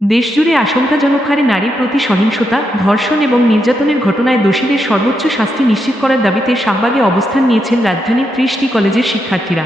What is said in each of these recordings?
দেশজুড়ে আশঙ্কাজনক হারে নারীর প্রতি সহিংসতা, ধর্ষণ এবং নির্যাতনের ঘটনায় দোষীদের সর্বোচ্চ শাস্তি নিশ্চিত করার দাবিতে শাহবাগে অবস্থান নিয়েছেন রাজধানীর ত্রিশটি কলেজের শিক্ষার্থীরা।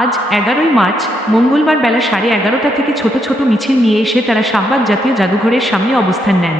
আজ এগারোই মার্চ, মঙ্গলবার বেলা সাড়ে এগারোটা থেকে ছোট ছোট মিছিল নিয়ে এসে তারা শাহবাগ জাতীয় জাদুঘরের সামনে অবস্থান নেন।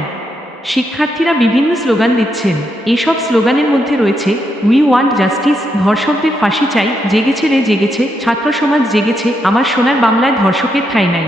শিক্ষার্থীরা বিভিন্ন স্লোগান দিচ্ছেন। এসব স্লোগানের মধ্যে রয়েছে উই ওয়ান্ট জাস্টিস ধর্ষকদের ফাঁসি চাই, জেগেছে রে জেগেছে, ছাত্র সমাজ জেগেছে, আমার সোনার বাংলায় ধর্ষকের ঠাঁই নাই।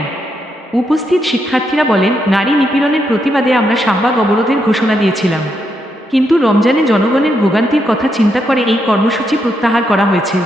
উপস্থিত শিক্ষার্থীরা বলেন, নারী নিপীড়নের প্রতিবাদে আমরা শাহবাগ অবরোধের ঘোষণা দিয়েছিলাম। কিন্তু রমজানে জনগণের ভোগান্তির কথা চিন্তা করে এই কর্মসূচি প্রত্যাহার করা হয়েছে।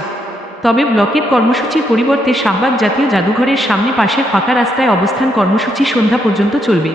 তবে ব্লকের কর্মসূচির পরিবর্তে শাহবাগ জাতীয় জাদুঘরের সামনে পাশের ফাঁকা রাস্তায় অবস্থান কর্মসূচি সন্ধ্যা পর্যন্ত চলবে।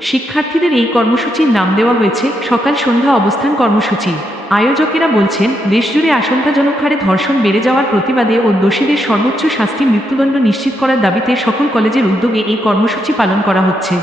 শিক্ষার্থীদের এই কর্মসূচির নাম দেওয়া হয়েছে, সকাল সন্ধ্যা অবস্থান কর্মসূচি। আয়োজকেরা বলছেন, দেশজুড়ে আশঙ্কাজনক হারে ধর্ষণ বেড়ে যাওয়ার প্রতিবাদে ও দোষীদের সর্বোচ্চ শাস্তি মৃত্যুদণ্ড নিশ্চিত করার দাবিতে সকল কলেজের উদ্যোগে এই কর্মসূচি পালন করা হচ্ছে।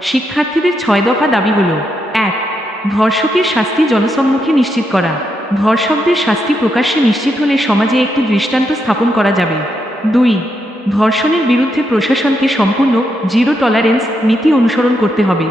শিক্ষার্থীদের ছয় দফা দাবি হল, এক, ধর্ষকের শাস্তি জনসম্মুখে নিশ্চিত করা। ধর্ষকদের শাস্তি প্রকাশ্যে নিশ্চিত হলে সমাজে একটি দৃষ্টান্ত স্থাপন করা যাবে। দুই, ধর্ষণের বিরুদ্ধে প্রশাসনকে সম্পূর্ণ জিরো টলারেন্স নীতি অনুসরণ করতে হবে।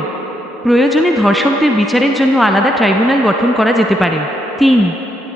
প্রয়োজনে ধর্ষকদের বিচারের জন্য আলাদা ট্রাইব্যুনাল গঠন করা যেতে পারে। তিন,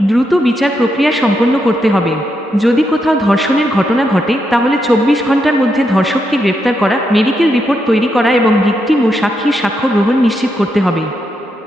দ্রুত বিচার প্রক্রিয়া সম্পন্ন করতে হবে। যদি কোথাও ধর্ষণের ঘটনা ঘটে, তাহলে চব্বিশ ঘণ্টার মধ্যে ধর্ষককে গ্রেপ্তার করা, মেডিকেল রিপোর্ট তৈরি করা এবং ভিকটিম ও সাক্ষীর সাক্ষ্য গ্রহণ নিশ্চিত করতে হবে।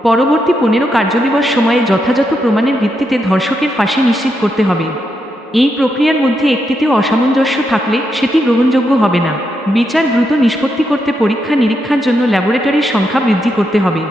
পরবর্তী পনেরো কার্যদিবস সময়ে যথাযথ প্রমাণের ভিত্তিতে ধর্ষকের ফাঁসি নিশ্চিত করতে হবে। এই প্রক্রিয়ার মধ্যে একটিতেও অসামঞ্জস্য থাকলে সেটি গ্রহণযোগ্য হবে না। বিচার দ্রুত নিষ্পত্তি করতে পরীক্ষা নিরীক্ষার জন্য ল্যাবরেটরির সংখ্যা বৃদ্ধি করতে হবে।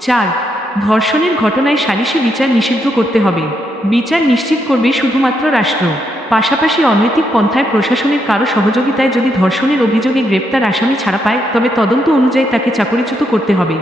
চার, ধর্ষণের ঘটনায় সালিশি বিচার নিষিদ্ধ করতে হবে। বিচার নিশ্চিত করবে শুধুমাত্র রাষ্ট্র। পাশাপাশি অনৈতিক পন্থায় প্রশাসনের কারও সহযোগিতায় যদি ধর্ষণের অভিযোগে গ্রেপ্তার আসামি ছাড়া পায়, তবে তদন্ত অনুযায়ী তাকে চাকরিচ্যুত করতে হবে।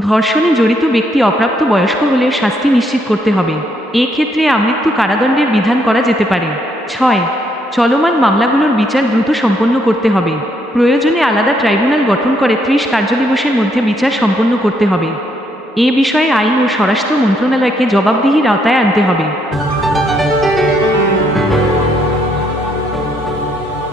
ধর্ষণে জড়িত ব্যক্তি অপ্রাপ্ত বয়স্ক হলেও শাস্তি নিশ্চিত করতে হবে। এক্ষেত্রে আমৃত্যু কারাদণ্ডের বিধান করা যেতে পারে। ছয়, চলমান মামলাগুলোর বিচার দ্রুত সম্পন্ন করতে হবে। প্রয়োজনে আলাদা ট্রাইব্যুনাল গঠন করে ত্রিশ কার্যদিবসের মধ্যে বিচার সম্পন্ন করতে হবে। এ বিষয়ে আইন ও স্বরাষ্ট্র মন্ত্রণালয়কে জবাবদিহির আওতায় আনতে হবে।